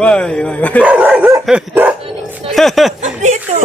ว้ายว้ายว้ายนี่ดู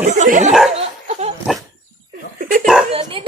เดินนิด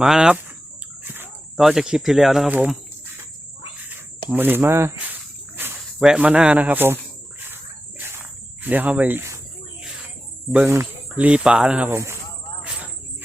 มานะครับ ต่อจากคลิปที่แล้วนะครับ ผมมันนี้มา แวะมาหน้านะครับ ผม เดี๋ยวเขาไป เบิงรีป่านะครับผม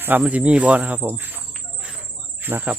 ว่ามันจะมีบอนะครับผมนะครับ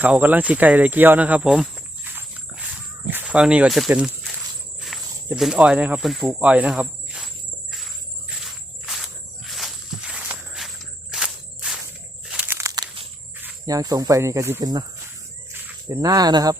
เขากำลังสีไก่เลยเกี้ยวนะครับ ผมฝั่งนี้ก็จะเป็น จะเป็นอ้อยนะครับเป็นปลูกอ้อยนะครับ ย่างตรงไปนี่ก็จะเป็นเนาะเป็นหน้านะครับ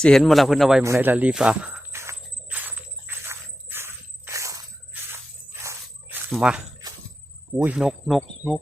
สิเห็นมาล้วเพิ่นเอาไว้หมองในลาลีป่ามา อุ้ยนกนกนก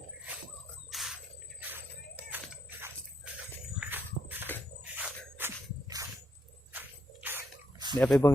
เดี๋ยวไปเบิง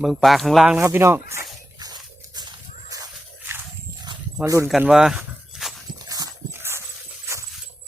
เบิงปลาข้างล่างนะครับพี่น้อง มาลุ้นกันว่า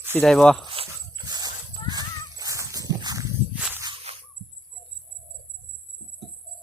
สิได้บ่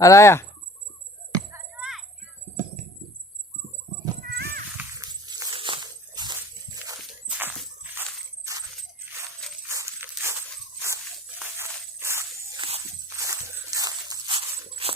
อะไรอะ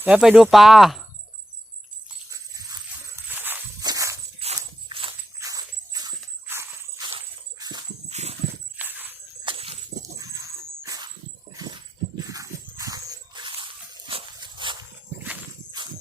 เดี๋ยวไปดูปลา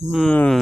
อืม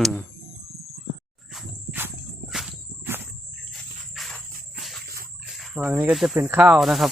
ฝั่งนี้ก็จะเป็นข้าวนะครับ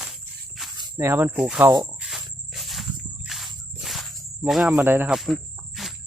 นี่ครับมันปลูกเขามองงามมาได้นะครับ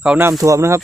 เขาน้ำท่วมนะครับ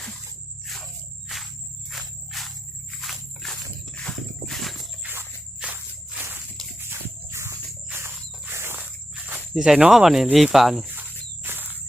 ที่ใส่น้อวันนี้รีปาน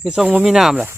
คือทรงมันมีน้ำเลย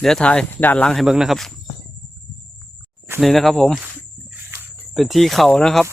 เดี๋ยวถ่ายด้านหลังให้เบิ่งนะครับ นี่นะครับผม เป็นที่เขานะครับ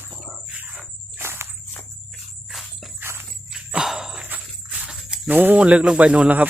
นู้นลึกลงไปนู่นแล้วครับ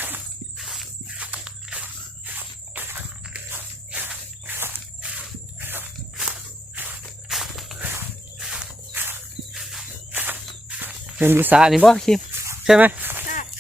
เป็นอยู่สานี่บ่คิมใช่ไหม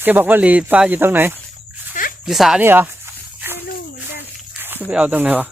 แกบอกว่าลีปลาอยู่ตรงไหนอยู่สานี่เหรอไม่รู้เหมื อนกันไปเอาตรงไหนวะ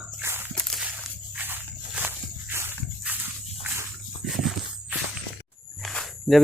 เดี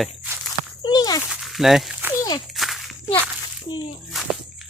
๋ ไงไหนนี่ไงเนี่ยนี่ไง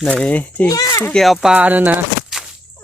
ไหนที่ที่แกเอาปลานั่นนะ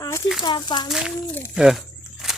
อ๋อที่ปลาปลาไม่รู้เลยเออ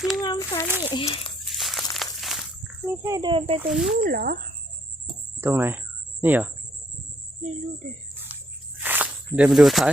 นี่งามฟ้านี่ไม่ใช่เดินไปตรงนู้นเหรอ ตรงไหน นี่เหรอไม่รู้เลยเดินมาดูท้าย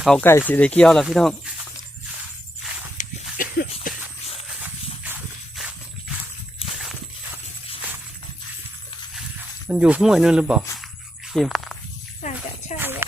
เขาไก่สีได้เกี้ยวแล้วพี่น้อง มันอยู่ห้วยนู่นหรือเปล่าน่าจะใช่แหละ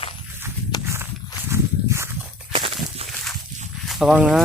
ระวังนะ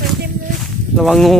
มันเต็มเลยระวังงู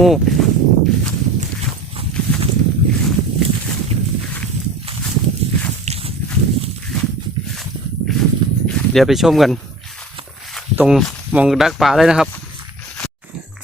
เดี๋ยวไปชมกัน ตรงมองดักป่าเลยนะครับ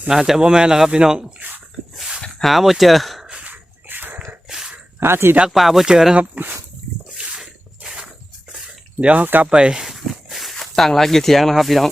น่าจะบ่แม่นแล้วครับพี่น้อง หาบ่เจอ หาที่ดักปลาบ่เจอนะครับ เดี๋ยวเขากลับไปตั้งรักอยู่เถียงนะครับพี่น้อง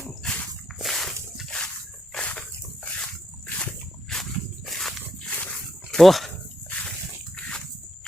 โอ้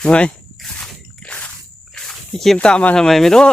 ทำไงพี่คิมตามมาทำไมไม่รู้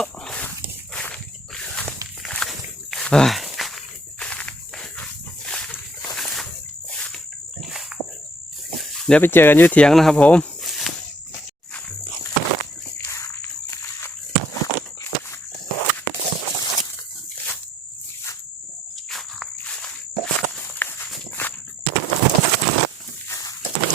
เดี๋ยวไปเจอกันอยู่เถียงนะครับผม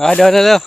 อ่าเดี๋ยวเดี๋ยว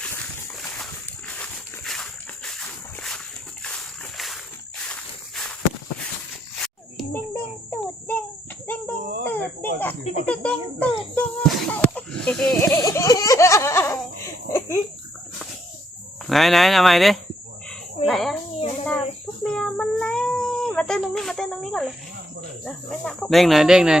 นะแม่นาพวกเด้งหน่อยเด้งหน่อย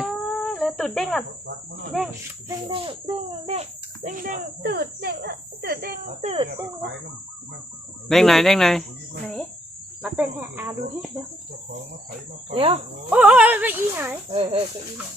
เลยตูดเด้งก่อนเด้งเด้งเด้งเด้งเด้งเด้งเด้งตูดเด้งอะตูดเด้งตูดเด้งอะเด้งไหนเด้งไหนไหนมาเต้นให้อาดูดิเดี๋ยวเดี๋ยวโอ้ยเก็อีหายเฮ้ยเฮ้ยเก็อีหาย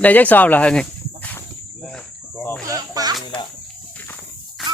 ได้ยักสอบเหรอนี่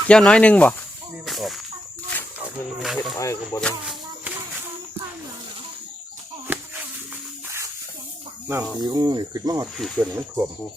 เจ้าน้อยหนึงบ่น้ำปีมึงนี่ขึ้นมาหอดผีเกินมันถ่วมผู้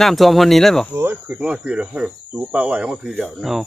น้ำท่วมคนนี้เลยบ่โอ้ยขึ้นมาหอดผีเลยเฮ้ยดูปลาไหวของผีแล้วนะเอา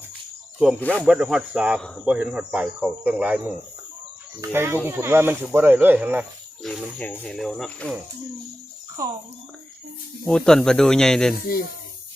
ถ่วมขึ้นมาเบิดหอดสาบ่เห็นหอดไปลายเขาตั้งหลายมือใครลุงผุนว่ามันสิบ่ได้เลยหั่นนะดีมันแห้งให้เร็วเนาะ อือของโอ้ต้นประดูใหญ่เด่น ที่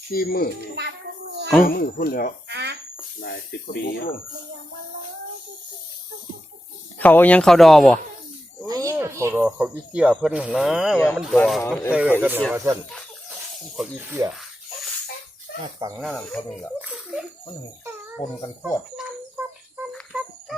ที่มือเอ้ามือพุ่นแล้วหลายสิบพุ่นปีลงเขายังเขาดอบ่เออเขารอเขาอีเกียเพิ่นหั่นนะว่ามันดอกมันใส่ไว้กันนะว่าซั่นเขาอีเกียหน้าตังหน้านั่นเขานี่ล่ะมันปนกันพวด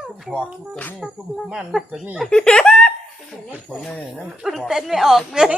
ทุ่มพอกตัวนี้ทุ่มมันตัวนี้เป็นตัวนี้นั่งพอกเต้นไม่ออกเลย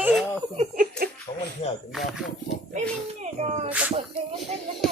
ของมันแท้เป็นแนวเรื่องของไม่มี เนี่ยดอจะเปิดเพลงให้เต้นได้ไหม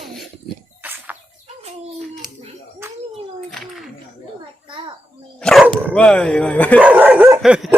ว้ายว้ายว้าย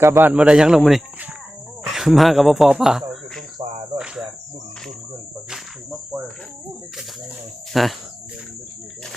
กลับบ้านมาได้ยังลงมานี่มากับบ่พอป่าอยู่ตรงป่าด้วยแจกบุ่นบุ่นบุ่นปลาดุกถือมาปล่อยโอ้ไม่เป็นยังไงฮะ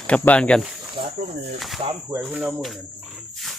กลับบ้านกันปลาช่วงนี้สามถ้วยคุณละมื่น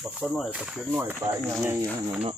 บักก็น้อยตะเคียนน้อยปลาอีกอย่างยังอยู่เนาะ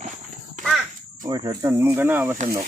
โอ้ยเถิดนั่นมึงก็น่ามาสนุก